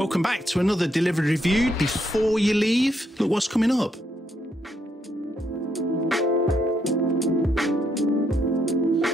Welcome back to another delivery review. Before you leave, look what's coming up.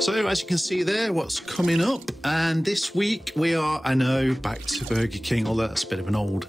So, as you can see there, what's coming up, and this week we are, I know, back to Burger King, although that's a bit of an old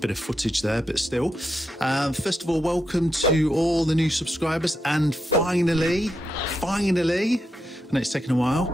bit of footage there, but still. Um, first of all, welcome to all the new subscribers, and finally, finally, I know it's taken a while,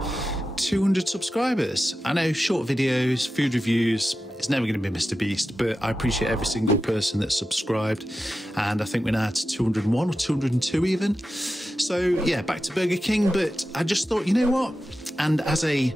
200 subscribers. I know short videos, food reviews, it's never going to be Mr. Beast, but I appreciate every single person that's subscribed. And I think we're now at 201 or 202 even. So, yeah, back to Burger King. But I just thought, you know what? And as a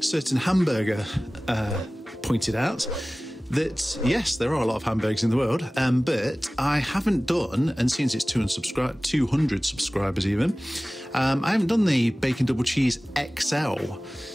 certain hamburger uh, pointed out, that yes, there are a lot of hamburgers in the world, um, but I haven't done, and since it's 200, subscri- 200 subscribers even, um, I haven't done the bacon double cheese XL.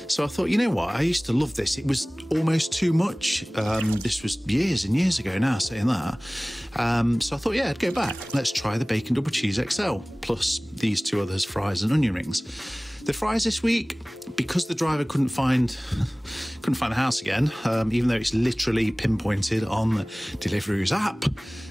So I thought, you know what? I used to love this. It was almost too much. Um, this was years and years ago now, saying that. Um, so I thought, yeah, I'd go back. Let's try the bacon double cheese XL plus these two others, fries and onion rings. The fries this week, because the driver couldn't find couldn't find the house again, um, even though it's literally pinpointed on the app.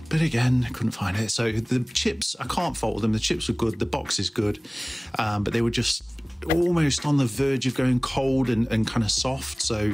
But again, couldn't find it. So the chips, I can't fault them. The chips were good. The box is good, um, but they were just almost on the verge of going cold and, and kind of soft. So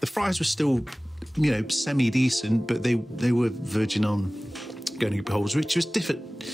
the fries were still, you know, semi decent, but they they were verging on going to holes, which was different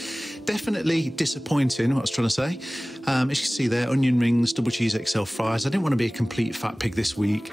definitely disappointing, what I was trying to say. Um, as you can see there, onion rings, double cheese XL fries. I didn't want to be a complete fat pig this week.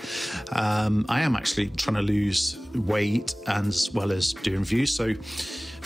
Um, I am actually trying to lose weight as well as doing reviews. So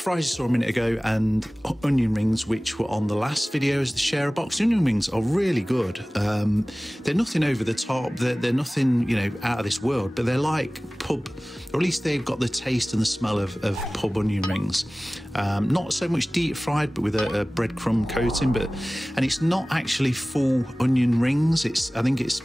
fries you saw a minute ago and onion rings, which were on the last video as the Sharer Box. onion rings are really good. Um, they're nothing over the top. They're, they're nothing, you know, out of this world, but they're like pub, or at least they've got the taste and the smell of, of pub onion rings. Um, not so much deep fried, but with a, a breadcrumb coating. But and it's not actually full onion rings. It's I think it's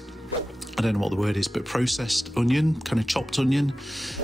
I don't know what the word is, but processed onion, kind of chopped onion,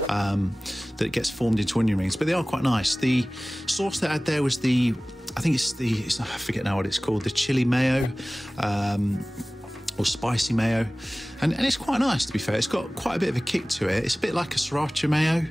um, that gets formed into onion rings. But they are quite nice. The sauce that I had there was the, I think it's the, it's, I forget now what it's called, the chili mayo. Um, or spicy mayo, and, and it's quite nice to be fair. It's got quite a bit of a kick to it. It's a bit like a sriracha mayo,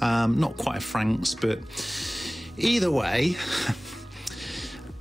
um, not quite a Frank's, but either way,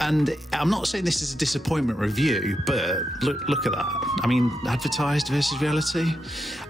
and I'm not saying this is a disappointment review, but look, look at that. I mean, advertised versus reality.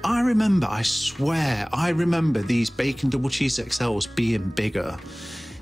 I remember, I swear, I remember these bacon double cheese XLs being bigger.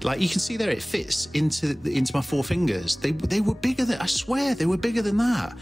Like you can see there, it fits into into my four fingers. They they were bigger than I swear they were bigger than that.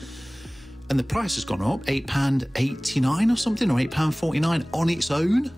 And the price has gone up, eight pound eighty nine or something, or eight pound forty nine on its own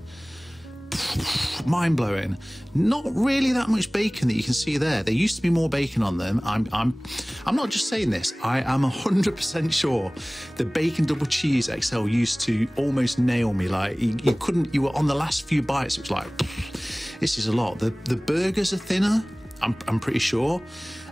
mind blowing. Not really that much bacon that you can see there. There used to be more bacon on them. I'm, I'm, I'm not just saying this. I am hundred percent sure the bacon double cheese XL used to almost nail me. Like you, you couldn't. You were on the last few bites. It was like, this is a lot. The the burgers are thinner. I'm, I'm pretty sure,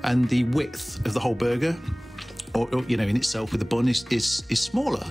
and the width of the whole burger, or, or you know, in itself with the bun is is, is smaller.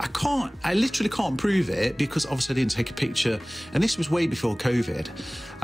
I can't, I literally can't prove it because obviously I didn't take a picture. And this was way before COVID.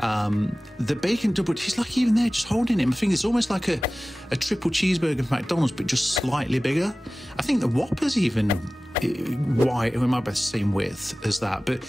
Um, the bacon double, he's like even there, just holding it. I think it's almost like a, a triple cheeseburger from McDonald's, but just slightly bigger. I think the Whopper's even wide, it might be the same width as that. But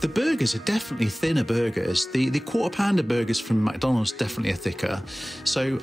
the burgers are definitely thinner burgers. The the quarter pounder burgers from McDonald's definitely are thicker. So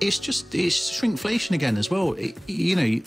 it's just it's shrinkflation again as well. It, you know,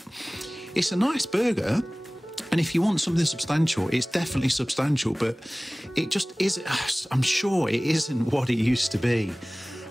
it's a nice burger, and if you want something substantial, it's definitely substantial, but it just is. I'm sure it isn't what it used to be.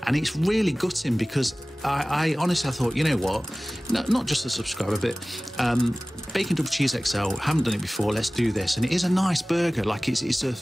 And it's really gutting because I, I honestly I thought, you know what, no, not just a subscriber, but um, bacon double cheese XL. Haven't done it before. Let's do this. And it is a nice burger. Like it's, it's a,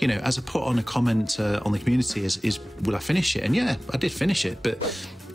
you know, as I put on a comment uh, on the community, is, is will I finish it? And yeah, I did finish it, but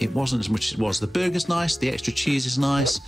it wasn't as much as it was. The burger's nice, the extra cheese is nice,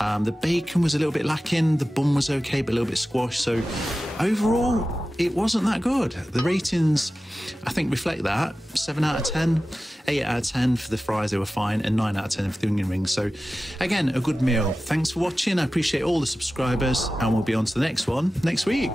um, the bacon was a little bit lacking, the bun was okay, but a little bit squashed. So overall, it wasn't that good. The ratings, I think, reflect that. 7 out of 10, 8 out of 10 for the fries, they were fine, and 9 out of 10 for the onion rings. So, again, a good meal. Thanks for watching. I appreciate all the subscribers, and we'll be on to the next one next week.